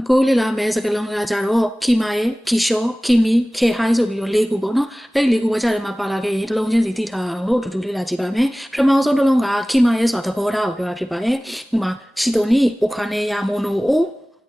အခုလေ့လာမယ်စကားလုံးကကြတော့ခီမာရဲ့ခီရှောခီမီခေဟိုင်းဆိုပြီးတော့၄ခုပေါ့နော်အဲ့ဒီ၄ခုဝါကြထဲမှာပါလာခဲ့ရင်တစ်လုံးချင်းစီသိထားအောင်လို့အတူတူလေ့လာကြည့်ပါမယ်ပထမဆုံးတစ်လုံးကခီမာရဲ့ဆိုတာသဘောထားကိုပြောတာဖြစ်ပါတယ်ဒီမှာရှီတိုနီအိုခါနေယာမိုနိုအို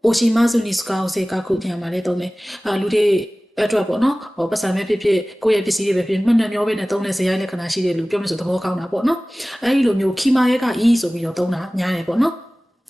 အိုရှီမာဇူနီစကာအိုစေကာခုပြန်มาလဲတုံးတယ်အာလူတွေအတွက်ပေါ့နော်ဟောပတ်စံမဲ့ဖြစ်ဖြစ်ကိုယ့်ရဲ့ပစ္စည်းတွေပဲဖြစ်မှန်တယ်မျိုးပဲနဲ့သုံးတဲ့ဇယိုင်းလက္ခဏာရှိတဲ့လူပြောမယ်ဆိုသဘောကောင်းတာပေါ့နော်အဲဒီလိုမျိုးခီမာရဲ့ကအီးဆိုပြီးတော့သုံးတာများတယ်ပေါ့နော်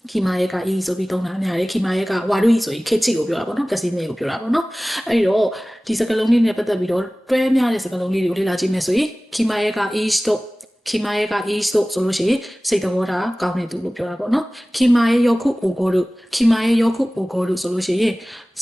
ခီမာရဲ့ကအီဆိုပြီးသုံးတာအများကြီးခီမာရဲ့ကဝါရုီဆိုရင်ခေချီကိုပြောတာပေါ့နော်ကစီနေကိုပြောတာပေါ့နော်အဲ့တော့ဒီစကားလုံးလေးနဲ့ပတ်သက်ပြီးတော့တွဲများတဲ့စကားလုံးလေးတွေကိုလေ့လာကြည့်မယ်ဆိုရင်ခီမာရဲ့က east တို့ခီမာရဲ့က east တို့ဆိုလို့ရှိရင်စိတ်တော်တာကောင်းတဲ့သူလို့ပြောတာပေါ့နော်ခီမာရဲ့ယောခုအိုဂိုတို့ခီမာရဲ့ယောခုအိုဂိုတို့ဆိုလို့ရှိရင်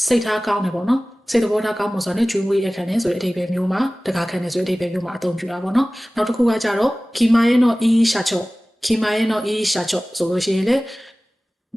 စိတ်ထားကောင်းတယ်ပေါ့နော်စိတ်တော်တာကောင်းမှုဆိုတဲ့ဂျူဝေးအခန်းနဲ့ဆိုတဲ့အဓိပ္ပာယ်မျိုးမှာတကားခန်းနဲ့ဆိုတဲ့အဓိပ္ပာယ်မျိုးမှာအသုံးပြုတာပေါ့နော်နောက်တစ်ခုကကြတော့ခီမာရဲ့တော့ e ရှာချော့ခီမာရဲ့တော့ e ရှာချော့ဆိုလို့ရှိရင်လေ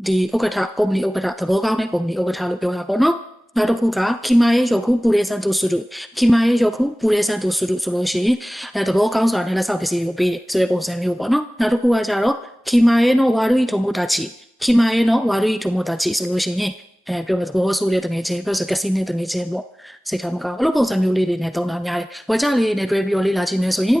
ဒီဥက္ကဋ္ဌကုမ္ပဏီဥက္ကဋ္ဌသဘောကောင်းတဲ့ကုမ္ပဏီဥက္ကဋ္ဌလို့ပြောတာပေါ့နော်နောက်တစ်ခုကခီမာရဲ့ယောခုပူရဲဆန်တူစုဒုခီမာရဲ့ယောခုပူရဲဆန်တူစုဒုဆိုလို့ရှိရင်အဲသဘောကောင်းစွာနဲ့လက်ဆောက်ပစ္စည်းကိုပေးတယ်ဆိုတဲ့ပုံစံမျိုးပေါ့နော်နောက်တစ်ခုကကြတော့ခီမာရဲ့နော်ဝါရူဤထုံမိုတာချီခီမာရဲ့နော်ဝါရူဤထုံမိုတာချီဆိုလို့ရှိရင်အဲပြောမယ်သဘောဆိုးတဲ့တငယ်ချင်းပြောဆိုကက်စီနဲ့တငယ်ချင်းပေါ့စိတ်ထားမကောင်းအဲ့လိုပုံစံမျိုးလေးတွေနဲ့တုံးတာများတယ်ဝါကြလေးတွေနဲ့တွဲပြီးတော့လေ့လာခြင်းနဲ့ဆိုရင်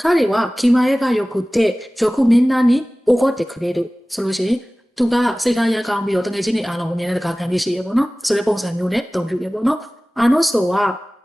ခါတွေはခီမာရဲ့ကယောခုတဲ့ယောခုမင်းနာနီအိုဂောတက်ခရေတို့ဆိုလို့ရှိရင် သူကစိတ်ထားရကောင်းပြီးတော့တကယ်ချင်းတွေအားလုံးကိုအမြဲတမ်းတကာခံပြီးရှိရပေါ့နော်ဆိုတဲ့ပုံစံမျိုးနဲ့အသုံးပြုရပေါ့နော်အာနိုဆိုက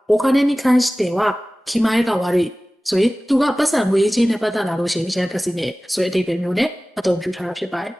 โอคาเนนิคันสเตว่าခီမိုင်းကဝါရီဆိုရင်သူကပတ်စံငွေချင်းနဲ့ပတ်သက်လာလို့ရှိရင်ရန်ကစီနဲ့ဆိုတဲ့အတိတ်ပဲမျိုးနဲ့အသုံးပြုထားတာဖြစ်ပါတယ်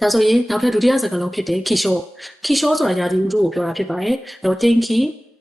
ဒါဆိုရင်နောက်ထပ်ဒုတိယစကားလုံးဖြစ်တဲ့ခီရှောခီရှောဆိုတာယာဒီဥတုကိုပြောတာဖြစ်ပါတယ်အဲ့တော့တင်ခီ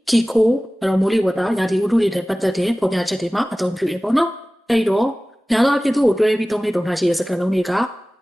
ခီခိုအဲ့တော့မိုးလေဝသယာဒီဥတုတွေနဲ့ပတ်သက်တဲ့ပေါ်ပြချက်တွေမှာအသုံးပြုရပေါ့နော်အဲ့တော့များသောအားဖြင့်သူ့ကိုတွဲပြီးသုံးနေတုံထားရှိတဲ့စကားလုံးတွေက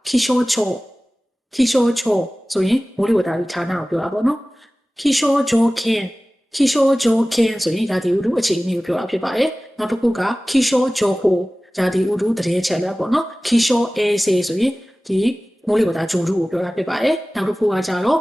ခီရှောချော ခီရှောချောဆိုရင်မိုးလေဝသကြီးဌာနကိုပြောတာပေါ့နော်ခီရှောဂျောခင်ခီရှောဂျောခင်ဆိုရင်ယာတီဥဒုအခြေအနေကိုပြောတာဖြစ်ပါတယ်နောက်တစ်ခုကခီရှောဂျောဟိုယာတီဥဒုတရေချက်လက်ပေါ့နော်ခီရှောအေဆေဆိုရင်ဒီမိုးလေဝသဂျိုဒုကိုပြောတာဖြစ်ပါတယ်နောက်တစ်ခုကကြတော့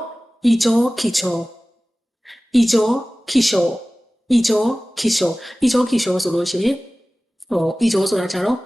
ဤဂျောခီချောဤဂျောခီရှောဤဂျောခီရှောဤဂျောခီရှောဆိုလို့ရှိရင်ဟိုဤဂျောဆိုတာကြတော့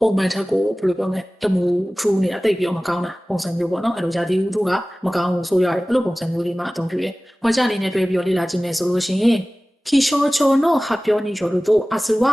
ပုံမှန်ထက်ကိုဘယ်လိုပြောမလဲတမူထူးနေတာတိတ်ပြီးတော့မကောင်းတာပုံစံမျိုးပေါ့နော်အဲ့လိုဂျာတိဥထုကမကောင်းဘူးဆိုရတယ်အဲ့လိုပုံစံမျိုးလေးမှအသုံးပြုတယ်။ခွာကြလေးနဲ့တွဲပြီးတော့လေ့လာကြည့်မယ်ဆိုလို့ရှိရင်ခီရှောချောနောဟာပြောနေရောတို့အဆူဝ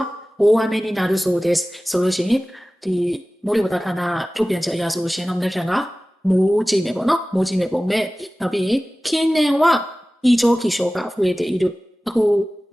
ဝဝမနီနာတို့ဆိုတဲ့ဆိုလို့ရှိရင်ဒီမိုးလေဝသဌာနထုတ်ပြန်ချက်အရဆိုလို့ရှိရင်တော့မနေ့ကမိုးကြည့်မယ်ပေါ့နော်မိုးကြည့်မယ်ပုံမဲ့နောက်ပြီးခင်းနန်ဝဤချောခီရှောကဖွေးတဲ့ဤတို့အခု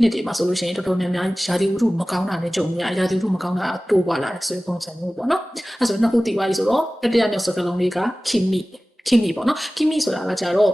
နှစ်တွေမှာဆိုလို့ရှိရင်တော်တော်များများယာတိဥထုမကောင်းတာနဲ့ကြုံနေရယာတိဥထုမကောင်းတာတိုးပွားလာတယ်ဆိုတဲ့ပုံစံမျိုးပေါ့နော်အဲဆိုနှစ်ခုတည်သွားပြီဆိုတော့တတိယမြောက်စကားလုံးလေးကခီမီခီမီပေါ့နော်ခီမီဆိုတာကကြတော့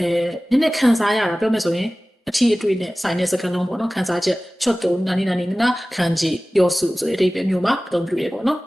အဲနည်းနည်းခံစားရတာပြောမယ်ဆိုရင်အထီးအတွေ့နဲ့ဆိုင်တဲ့စကားလုံးပေါ့နော်ခံစားချက်ချွတ်တုံနာနီနာနီနာခံကြည့်ယောစုဆိုတဲ့အဓိပ္ပာယ်မျိုးမှာအသုံးပြုရပေါ့နော်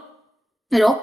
အဲတော့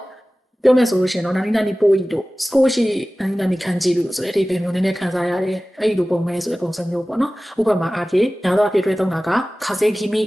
ပြောမယ်ဆိုလို့ရှိရင်တော့နာနီနာနီပိုးဤတို့စကိုရှိနာနီနာနီခံကြည့်လို့ဆိုတဲ့အဓိပ္ပာယ်မျိုးနည်းနည်းခံစားရတယ်အဲ့ဒီလိုပုံမဲဆိုတဲ့ပုံစံမျိုးပေါ့နော်ဥပမာအားဖြင့်ညာတော့အဖြစ်တွဲသုံးတာကခါစေဂီမီ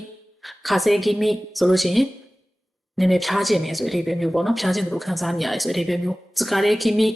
ခါစေဂီမီဆိုလို့ရှိရင်နည်းနည်းဖြားခြင်းနေဆိုတဲ့အဓိပ္ပာယ်မျိုးပေါ့နော်ဖြားခြင်းတို့ခံစားနေရတယ်ဆိုတဲ့အဓိပ္ပာယ်မျိုးစကာရဲဂီမီ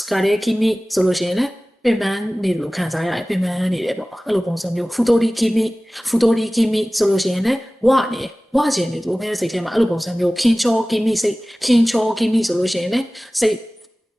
စကာရဲဂီမီဆိုလို့ရှိရင်လည်းပင်ပန်းနေလို့ခံစားရတယ်ပင်ပန်းနေတယ်ပေါ့အဲ့လိုပုံစံမျိုးဖူတိုဒီဂီမီဖူတိုဒီဂီမီဆိုလို့ရှိရင်လည်းဝနေ ဝခြင်းနေလို့ဘယ်စိတ်ထဲမှာအဲ့လိုပုံစံမျိုးခင်းချောဂီမီစိတ်ခင်းချောဂီမီဆိုလို့ရှိရင်လည်းစိတ်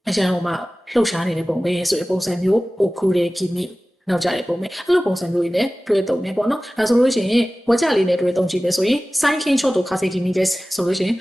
အရန်ဟိုမှာလှုပ်ရှားနေတဲ့ပုံပဲဆိုတဲ့ပုံစံမျိုးအိုကူရဲဂီမီနောက်ကြတဲ့ပုံပဲအဲ့လိုပုံစံမျိုးတွေနဲ့တွဲသုံးနေပေါ့နော်ဒါဆိုလို့ရှိရင်ဝကြလေးနဲ့တွဲသုံးကြည့်မယ်ဆိုရင်စိုင်းခင်းချော့တို့ခါစီဂီမီတဲ့ဆိုလို့ရှိရင်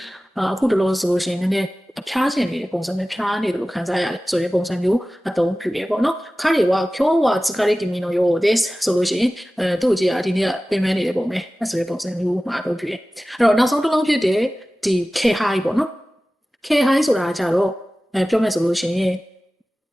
အခုတလို့ဆိုလို့ရှိရင်နည်းနည်းအ ဖျားခြင်းနေတဲ့ပုံစံမျိုးဖျားနေတယ်လို့ခံစားရတယ်ဆိုတဲ့ပုံစံမျိုးအသုံးပြုရပေါ့နော်ခါတွေကဖြောဝါစကားလေးကီမီနိုယောဒက်ဆိုလို့ရှိရင်အဲသူ့အကြီးအဒီနေ့ကပင်ပန်းနေတဲ့ပုံပဲအဲဆိုတဲ့ပုံစံမျိုးမှာအသုံးပြုရအဲ့တော့နောက်ဆုံးတစ်လုံးဖြစ်တဲ့ဒီ K high ပေါ့နော် K high ဆိုတာကကြတော့အဲပြောမယ်ဆိုလို့ရှိရင်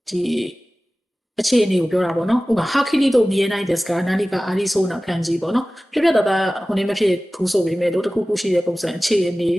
ဒီ အခြေအနေကိုပြောတာပေါ့နော်ဥပမာဟာခီလီတို့မြဲနိုင်တဲ့စကားနာနီကအာရီဆိုနာခံကြီးပေါ့နော်ပြပြတတဟိုနေမဖြစ်ဘူးဆိုပေမဲ့တို့တစ်ခုခုရှိတဲ့ပုံစံအခြေအနေ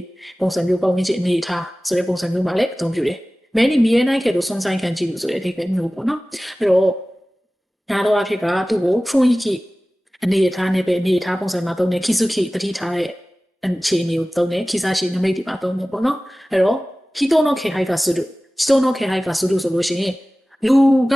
ပုံစံမျိုးပုံဝင်ချင်းအနေထားဆိုတဲ့ပုံစံမျိုးမှာလည်းအသုံးပြုတယ်မဲနီမြဲနိုင်ခဲ့လို့စွန်ဆိုင်ခံကြီးလို့ဆိုတဲ့အဓိပ္ပာယ်မျိုးပေါ့နော်အဲ့တော့ညာတော့အဖြစ်ကသူ့ကိုဖုန်ကြီးအနေထားနဲ့ပဲအနေထားပုံစံမှာသုံးတယ်ခီစုခီတတိထားတဲ့အခြေအနေကိုသုံးတယ်ခီစားရှိနမိတ်ဒီမှာသုံးတယ်ပေါ့နော်အဲ့တော့ခီတိုနိုခေဟိုက်ကဆူဒူခီတိုနိုခေဟိုက်ကဆူဒူဆိုလို့ရှိရင်လူက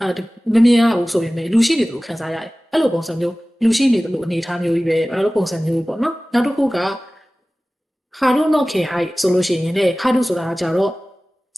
အာမမြင်ရဘူးဆိုရင်ပဲလူရှိနေတယ်လို့ခံစားရတယ်အဲ့လိုပုံစံမျိုးလူရှိနေတယ်လို့အနေထားမျိုးကြီးပဲအဲ့လိုပုံစံမျိုးပေါ့နော်နောက်တစ်ခုကဟာရုနော့ခေဟိုက်ဆိုလို့ရှိရင်လည်းဟာရုဆိုတာကကြတော့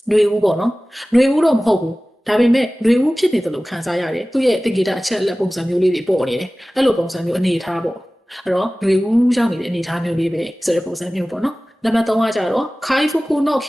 ຫນွေဦးပေါ့နော်ຫນွေဦးတော့မဟုတ်ဘူး ဒါပေမဲ့ຫນွေဦးဖြစ်နေတယ်လို့ခံစားရတယ်သူ့ရဲ့တင်ကေတာအချက်အလက်ပုံစံမျိုးလေးတွေပေါ်နေတယ်အဲ့လိုပုံစံမျိုးအနေထားပေါ့အဲ့တော့ຫນွေဦးရောက်နေတဲ့အနေထားမျိုးလေးပဲဆိုတဲ့ပုံစံမျိုးပေါ့နော်နံပါတ်3ကကြတော့ခိုင်ဖူကူနော့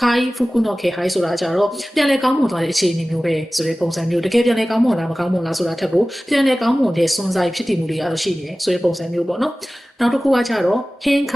ခေဟိုင်ခိုင်ဖူကူနော့ခေဟိုင်ဆိုတာကြတော့ပြန်လဲကောင်းမွန်သွားတဲ့အခြေအနေမျိုးပဲဆိုတဲ့ပုံစံမျိုးတကယ်ပြန်လဲကောင်းမွန်လားမကောင်းမွန်လားဆိုတာထက်ကိုပြန်လဲကောင်းမွန်တဲ့စွန်ဆိုင်ဖြစ်တည်မှုတွေကတော့ရှိနေတယ်ဆိုတဲ့ပုံစံမျိုးပေါ့နော်နောက်တစ်ခုကကြတော့ဟင်းခ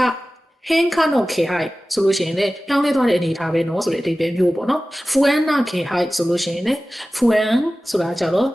ဟင်းခနော့ခေဟိုင် ဆိုလို့ရှိရင်လည်းတောင်းလဲသွားတဲ့အနေထားပဲเนาะဆိုတဲ့အဓိပ္ပာယ်မျိုးပေါ့နော်ဖူအန်နာခေဟိုင်ဆိုလို့ရှိရင်လည်းဖူအန်ဆိုတာကြတော့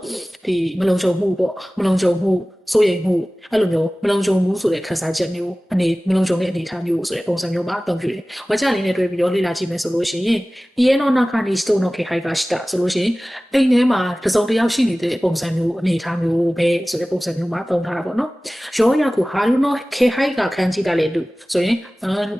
ဒီမလုံခြုံမှုပေါ့မလုံခြုံမှုစိုးရိမ်မှုအဲ့လိုမျိုးမလုံခြုံမှုဆိုတဲ့ခန်းစားချက်မျိုးအနေမလုံခြုံတဲ့အနေအထားမျိုးဆိုတဲ့ပုံစံမျိုးပါအသုံးပြုတယ်။ဝါကြလေးနဲ့တွဲပြီးတော့လေ့လာကြည့်မယ်ဆိုလို့ရှိရင်ဒီရဲ့နော်နာခါနီစတိုနိုခေဟိုင်ကရှိတာဆိုလို့ရှိရင်အိမ်ထဲမှာတစ်စုံတစ်ယောက်ရှိနေတဲ့ပုံစံမျိုးအနေအထားမျိုးပဲဆိုတဲ့ပုံစံမျိုးမှာသုံးထားတာပေါ့နော်။ရောရကူဟာလူနော်ခေဟိုင်ကခန်းကြည့်တာလေလူဆိုရင်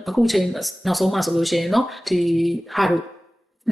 အခုချိန် နောက်ဆုံးမှဆိုလို့ရှိရင်နော်ဒီဟာတို့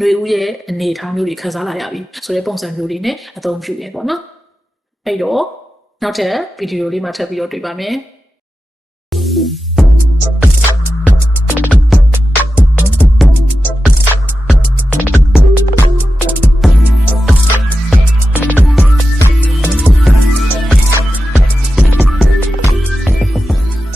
လူဦးရဲ့အနေအထားမျိုးတွေခန်းစားလာရပြီဆိုတဲ့ပုံစံမျိုးတွေနဲ့အသုံးပြုရပေါ့နော်။အဲ့တော့နောက်ထပ်ဗီဒီယိုလေးမှာထပ်ပြီးတော့တွေ့ပါမယ်။